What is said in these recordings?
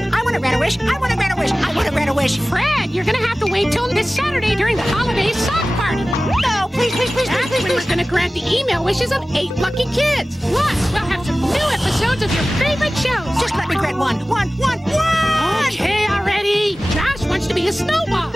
wish. I want to grant a wish. I want to grant a wish. I want to grant a wish. Fred, you're gonna have to wait till this Saturday during the holiday sock party. No, please, please, please, That's please, please, we're gonna grant the email wishes of eight lucky kids. Plus, we'll have some new episodes of your favorite shows. Just let me grant one. One, one, one. Okay, already. Josh wants to be a snowball.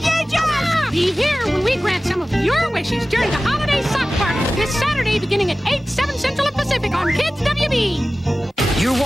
Yay, Josh! Ah, be here when we grant some of your wishes during the holiday sock party this Saturday beginning at 8, 7 Central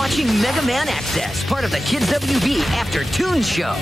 watching Mega Man Axess, part of the Kids WB After Toon Show.